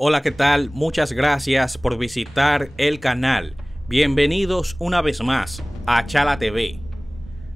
Hola, ¿qué tal? Muchas gracias por visitar el canal. Bienvenidos una vez más a Chala TV.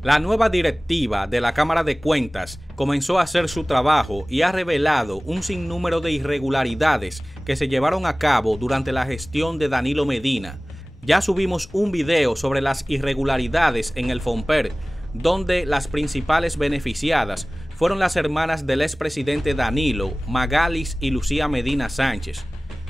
La nueva directiva de la Cámara de Cuentas comenzó a hacer su trabajo y ha revelado un sinnúmero de irregularidades que se llevaron a cabo durante la gestión de Danilo Medina. Ya subimos un video sobre las irregularidades en el FOMPER, donde las principales beneficiadas fueron las hermanas del expresidente Danilo, Magalis y Lucía Medina Sánchez.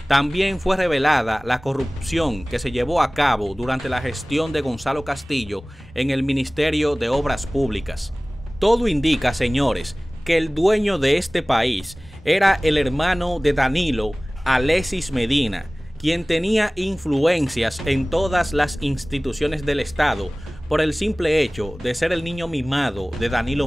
También fue revelada la corrupción que se llevó a cabo durante la gestión de Gonzalo Castillo en el Ministerio de Obras Públicas. Todo indica, señores, que el dueño de este país era el hermano de Danilo, Alexis Medina, quien tenía influencias en todas las instituciones del Estado por el simple hecho de ser el niño mimado de Danilo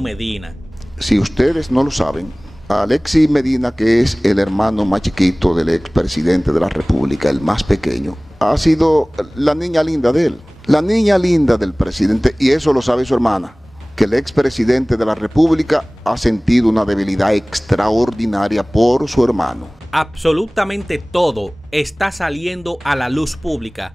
Medina si ustedes no lo saben, Alexis Medina, que es el hermano más chiquito del expresidente de la República, el más pequeño, ha sido la niña linda de él. La niña linda del presidente, y eso lo sabe su hermana, que el expresidente de la República ha sentido una debilidad extraordinaria por su hermano. Absolutamente todo está saliendo a la luz pública,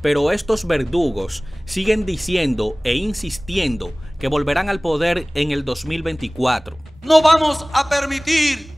pero estos verdugos siguen diciendo e insistiendo que volverán al poder en el 2024. No vamos a permitir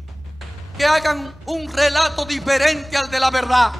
que hagan un relato diferente al de la verdad.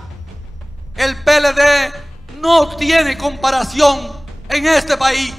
El PLD no tiene comparación en este país.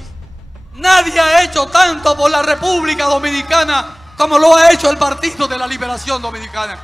Nadie ha hecho tanto por la República Dominicana como lo ha hecho el Partido de la Liberación Dominicana.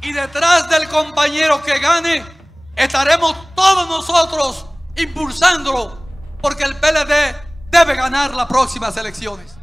Y detrás del compañero que gane, estaremos todos nosotros impulsándolo, porque el PLD debe ganar las próximas elecciones.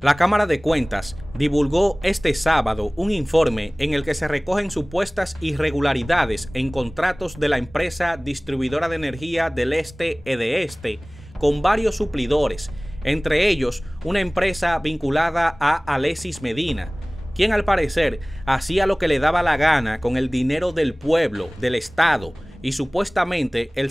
La Cámara de Cuentas divulgó este sábado un informe en el que se recogen supuestas irregularidades en contratos de la empresa distribuidora de energía del Este e de Este con varios suplidores, entre ellos una empresa vinculada a Alexis Medina, quien al parecer hacía lo que le daba la gana con el dinero del pueblo, del Estado, y supuestamente el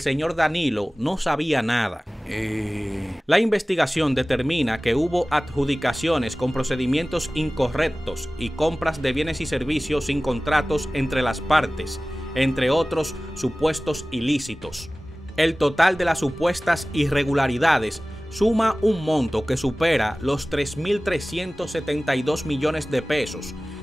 señor Danilo no sabía nada. Eh. La investigación determina que hubo adjudicaciones con procedimientos incorrectos y compras de bienes y servicios sin contratos entre las partes, entre otros supuestos ilícitos. El total de las supuestas irregularidades suma un monto que supera los 3.372 millones de pesos,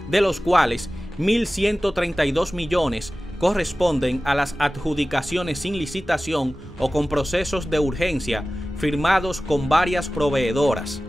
de los cuales 1.132 millones corresponden a las adjudicaciones sin licitación o con procesos de urgencia firmados con varias proveedoras.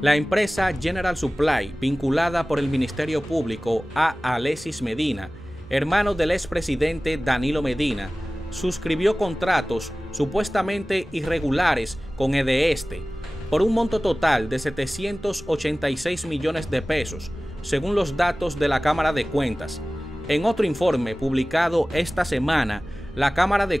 La empresa General Supply, vinculada por el Ministerio Público a Alexis Medina, hermano del expresidente Danilo Medina, suscribió contratos supuestamente irregulares con EDESTE por un monto total de 786 millones de pesos, según los datos de la Cámara de Cuentas, en otro informe publicado esta semana, la Cámara de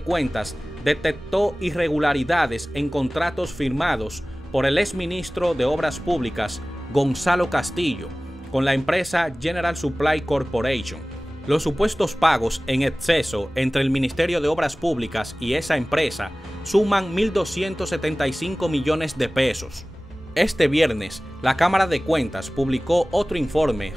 Cuentas detectó irregularidades en contratos firmados por el exministro de Obras Públicas, Gonzalo Castillo, con la empresa General Supply Corporation. Los supuestos pagos en exceso entre el Ministerio de Obras Públicas y esa empresa suman 1.275 millones de pesos. Este viernes, la Cámara de Cuentas publicó otro informe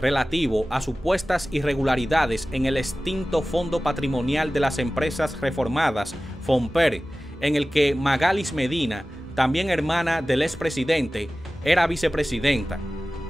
relativo a supuestas irregularidades en el extinto Fondo Patrimonial de las Empresas Reformadas, FOMPER, en el que Magalis Medina, también hermana del expresidente, era vicepresidenta.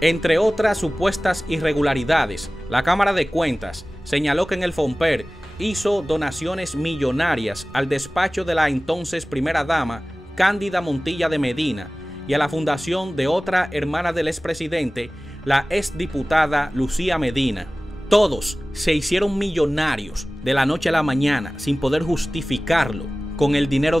Entre otras supuestas irregularidades, la Cámara de Cuentas señaló que en el FOMPER hizo donaciones millonarias al despacho de la entonces primera dama, Cándida Montilla de Medina, y a la fundación de otra hermana del expresidente, la exdiputada Lucía Medina. Todos se hicieron millonarios de la noche a la mañana sin poder justificarlo con el dinero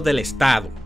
del Estado.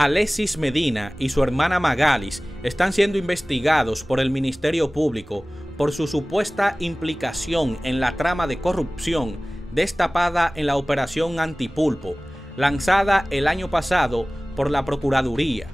Alexis Medina y su hermana Magalis están siendo investigados por el Ministerio Público por su supuesta implicación en la trama de corrupción destapada en la operación Antipulpo, lanzada el año pasado por la Procuraduría.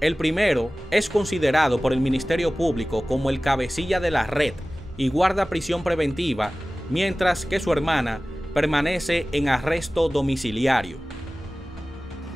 El primero es considerado por el Ministerio Público como el cabecilla de la red y guarda prisión preventiva, mientras que su hermana permanece en arresto domiciliario.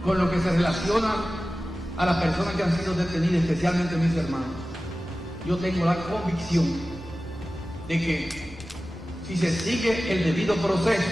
Con lo que se relaciona a las personas que han sido detenidas, especialmente mis hermanos, yo tengo la convicción de que Si se sigue el debido proceso,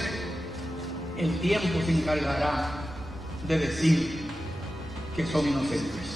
el tiempo se encargará de decir que son inocentes.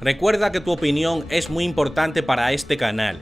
Recuerda que tu opinión es muy importante para este canal.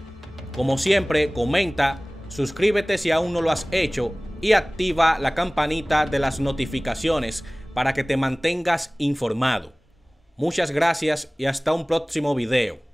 Como siempre, comenta, suscríbete si aún no lo has hecho y activa la campanita de las notificaciones para que te mantengas informado. Muchas gracias y hasta un próximo video.